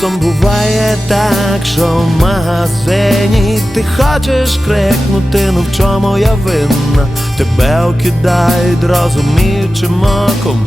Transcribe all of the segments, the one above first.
Часом буває так, що в магазині ти хочеш крикнути, ну в чому я винна, тебе окидають розуміючим оком,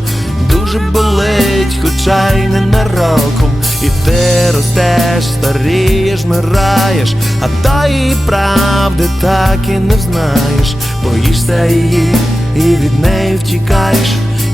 дуже болить, хоча й не нароком, і ти ростеш, старієш, мираєш, а тої правди так і не взнаєш, боїшся її і від неї втікаєш,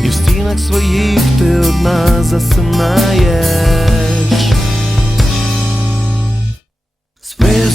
і в стінах своїх ти одна засинаєш.